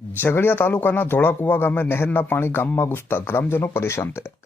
ઝઘડિયા તાલુકાના ધોળાકુવા ગામે નહેરના પાણી ગામમાં ઘૂસતા ગ્રામજનો પરેશાન થયા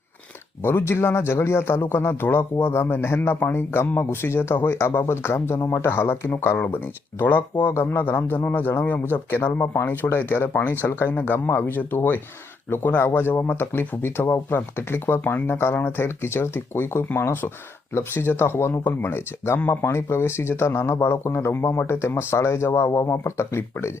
ભરૂચ જિલ્લાના ઝઘડિયા તાલુકાના ધોળાકુવા ગામે નહેરના પાણી ગામમાં ઘૂસી જતા હોય આ બાબત ગ્રામજનો માટે હાલાકીનું કારણ બની છે. ધોળાકુવા ગામના ગ્રામજનોના જણાવ્યા મુજબ, કેનાલમાં પાણી છોડાય ત્યારે પાણી છલકાઈને ગામમાં આવી જતું હોય, લોકોને આવવા જવામાં તકલીફ ઊભી થવા ઉપરાંત કેટલીકવાર પાણીના કારણે થયેલ કીચડથી કોઈ કોઈ માણસો લપસી જતા હોવાનું પણ બને છે. ગામમાં પાણી પ્રવેશી જતા નાના બાળકોને રમવા માટે તેમજ શાળાએ જવા આવવામાં પણ તકલીફ પડે છે.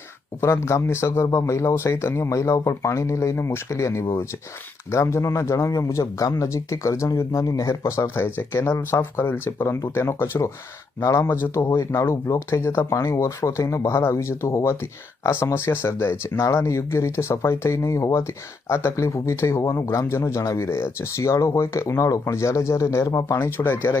ઉપરાંત ગામની સગર્ભા મહિલાઓ સહિત અન્ય મહિલાઓ પણ પાણીને લઈને મુશ્કેલી અનુભવે છે. ગ્રામજનોના જણાવ્યા મુજબ, ગામ નજીકથી કરજણ યોજનાની નહેર પસાર થાય છે. કેનાલ સાફ કરેલ છે, પરંતુ તેનો કચરો નાળામાં જતો હોય, નાળું બ્લોક થઈ જતા પાણી ઓવરફ્લો થઈને બહાર આવી જતું હોવાથી આ સમસ્યા સર્જાય છે. નાળાની યોગ્ય રીતે સફાઈ થઈ નહીં હોવાથી આ તકલીફ ઊભી થઈ હોવાનું ગ્રામજનો જણાવી રહ્યા છે. શિયાળો હોય કે ઉનાળો, પણ જ્યારે જ્યારે નહેરમાં પાણી છોડાય ત્યારે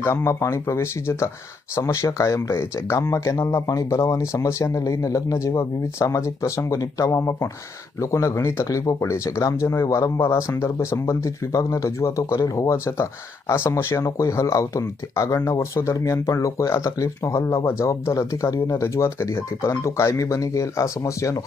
ગામમાં પાણી પ્રવેશી જતા સમસ્યા કાયમ રહે છે. ગામમાં કેનાલના પાણી ભરાવાની સમસ્યાને લઈને લગ્ન જેવા વિવિધ સામાજિક પ્રસંગો નિપટાવવામાં પણ લોકોને ઘણી તકલીફો પડે છે. ગ્રામજનોએ વારંવાર આ સંદર્ભે સંબંધિત વિભાગને રજૂઆતો કરેલ હોવા છતાં આ સમસ્યાનો કોઈ હલ આવતો નથી. આગળના વર્ષો દરમિયાન પણ લોકોએ આ તકલીફનો હલ લાવવા જવાબદાર અધિકારીઓને રજૂઆત કરી હતી, પરંતુ કાયમી બની ગયેલ આ સમસ્યાનો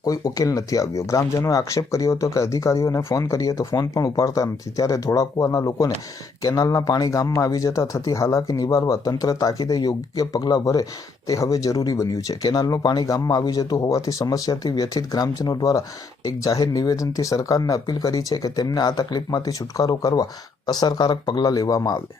કોઈ ઉકેલ નથી આવ્યો. ગ્રામજનોએ આક્ષેપ કર્યો હતો કે અધિકારીઓને ફોન કરીએ તો ફોન પણ ઉપાડતા નથી. ત્યારે ધોળાકુવાના લોકોને કેનાલના પાણી ગામમાં આવી જતા થતી હાલાકી નિવારવા તંત્ર તાકીદે યોગ્ય પગલાં ભરે તે હવે જરૂરી બન્યું છે. કેનાલનું પાણી ગામમાં આવી જતું હોવાથી સમસ્યાથી વ્યથિત ગ્રામજનો દ્વારા એક જાહેર નિવેદનથી સરકારને અપીલ કરી છે કે તેમને આ તકલીફમાંથી છુટકારો કરવા અસરકારક પગલાં લેવામાં આવે.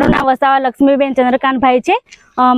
નામ વસાવા લક્ષ્મીબેન ચંદ્રકાંતભાઈ છે.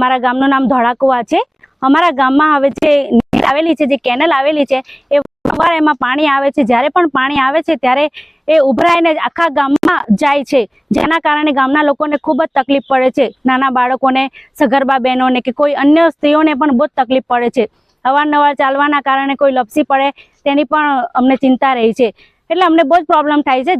મારા ગામનું નામ ધોળાકુવા છે. અમારા ગામમાં હવે નહેર આવેલી છે, જે કેનલ આવેલી છે, એ વારંવાર એમાં પાણી આવે છે. જ્યારે પણ પાણી આવે છે, ત્યારે એ ઉભરાઈને આખા ગામમાં જાય છે, જેના કારણે ગામના લોકોને ખૂબ જ તકલીફ પડે છે. નાના બાળકોને, સગર્ભા બહેનોને કે કોઈ અન્ય સ્ત્રીઓને પણ બહુ તકલીફ પડે છે. અવારનવાર ચાલવાના કારણે કોઈ લપસી પડે, તેની પણ અમને ચિંતા રહી છે. એટલે અમને બહુ જ પ્રોબ્લેમ થાય છે.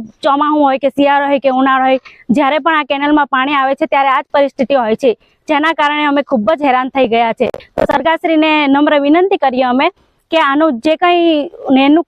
ચોમાસું હોય કે શિયાળો હોય કે ઉનાળો હોય, જ્યારે પણ આ કેનલમાં પાણી આવે છે, ત્યારે આ જ પરિસ્થિતિ હોય છે. જેના કારણે અમે ખૂબ જ હેરાન થઈ ગયા છે. તો સરકારશ્રીને નમ્ર વિનંતી કરીએ અમે કે આનું જે કંઈ નહેરનું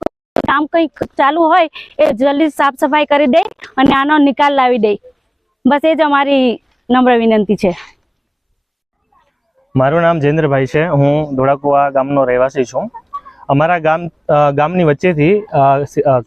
કામ કંઈ ચાલુ હોય, એ જલ્દી સાફ સફાઈ કરી દે અને આનો નિકાલ લાવી દે. બસ એ જ અમારી નમ્ર વિનંતી છે. મારું નામ જયેન્દ્રભાઈ છે. હું ધોળાકુવા ગામનો રહેવાસી છું. અમારા ગામ ગામની વચ્ચેથી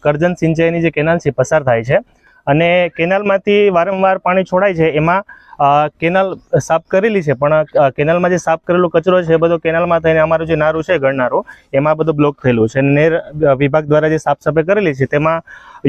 કરજન સિંચાઈની જે કેનાલ છે, પસાર થાય છે. અને કેનાલમાંથી વારંવાર પાણી છોડાય છે. એમાં કેનાલ સાફ કરેલી છે, પણ કેનાલમાં જે સાફ કરેલો કચરો છે, એ બધો કેનાલમાં થઈને અમારું જે નારું છે ગણનારું એમાં બધું બ્લોક થયેલું છે. અને નેર વિભાગ દ્વારા જે સાફ સફાઈ કરેલી છે, તેમાં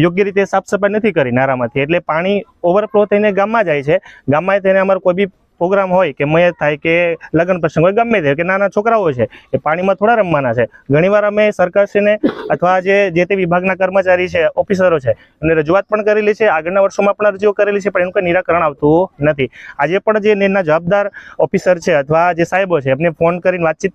યોગ્ય રીતે સાફ સફાઈ નથી કરી નારામાંથી. એટલે પાણી ઓવરફ્લો થઈને ગામમાં જાય છે. ગામમાં થઈને અમારો કોઈ બી પ્રોગ્રામ હોય કે મય થાય કે લગ્ન પ્રસંગ હોય, ગમે તે કે નાના છોકરાઓ છે, એ પાણીમાં થોડા રમવાના છે. ઘણીવાર અમે સરકારશ્રીને અથવા જે જે તે વિભાગના કર્મચારી છે, ઓફિસરો છે, એમને રજૂઆત પણ કરેલી છે, આગળના વર્ષોમાં પણ અરજીઓ કરેલી છે, પણ એનું કોઈ નિરાકરણ આવતું નથી. આજે પણ જે નેના જવાબદાર ઓફિસર છે અથવા જે સાહેબો છે, એમને ફોન કરીને વાતચીત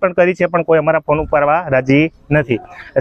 પણ કરી છે, પણ કોઈ અમારા ફોન ઉપાડવા રાજી નથી.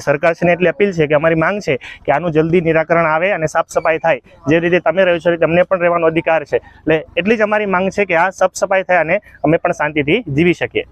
સરકારશ્રીને એટલી અપીલ છે કે અમારી માંગ છે કે આનું જલ્દી નિરાકરણ આવે અને સાફ સફાઈ થાય. જે રીતે તમે રહ્યો છો તમને પણ રહેવાનો અધિકાર છે. એટલે એટલી જ અમારી માંગ છે કે આ સાફ સફાઈ થાય અને અમે પણ શાંતિથી જીવી શકીએ.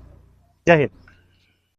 જય હિન્દ.